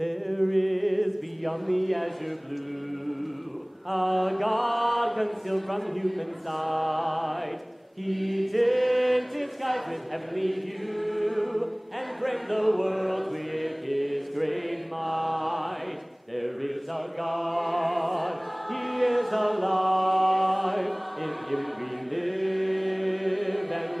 There is beyond the azure blue a God concealed from human sight. He tints his skies with heavenly hue and framed the world with his great might. There is a God, he is alive. In him we live and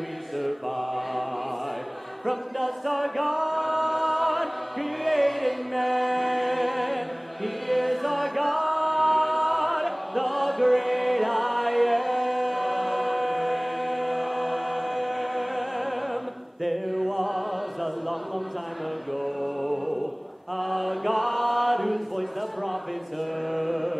we survive. From dust our God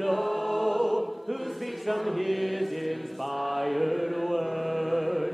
know, who speaks from his inspired word.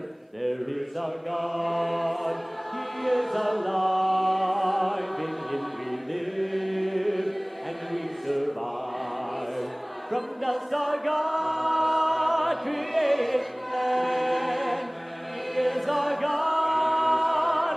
Is a God, he is alive, in him we live and we survive. From dust our God created man, he is our God,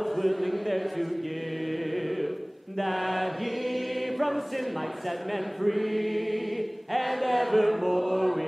was willing there to give, that he from sin might set men free, and evermore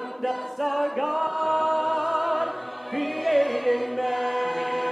wonders our God, creating man.